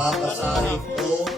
babasahin ko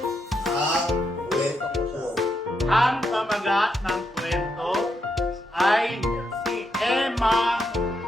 ang kwento. Ang pamagat ng kwento ay si Emma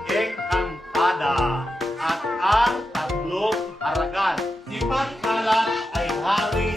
Encantada at ang tatlong aragan. Si Pagkalat ay hari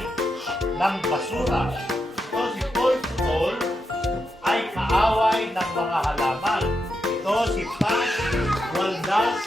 ng basura. Ito si Paul ay kaaway ng mga halaman. Ito si Paz Waldas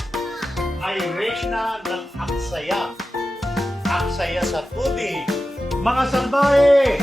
ay reyna ng aksaya. Aksaya sa tubig. Mga salbahe!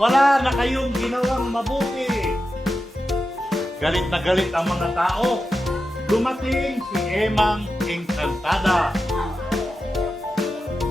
Wala na kayong ginawang mabuti. Galit na galit ang mga tao. Dumating si Emang Encantada.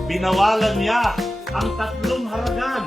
Binawalan niya ang tatlong haragan.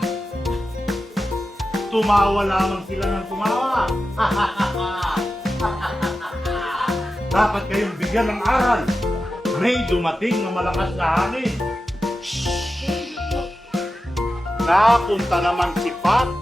Tumawa lamang sila ng tumawa. Dapat kayong bigyan ng aral. May dumating na malakas na hangin. Napunta naman si Pat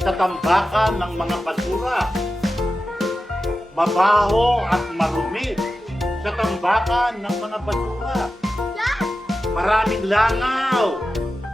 sa tambakan ng mga basura. Mabaho at marumi sa tambakan ng mga basura. Maraming langaw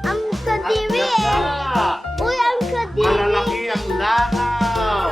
Ang kadiri! Uy, ang kadiri! Malalaki ang langaw.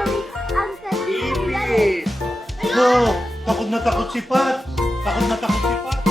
Ang kadiri! Ibig. Oh, na takot si Pat. Takot na takot si Pat.